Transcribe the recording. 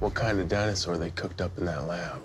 what kind of dinosaur they cooked up in that lab.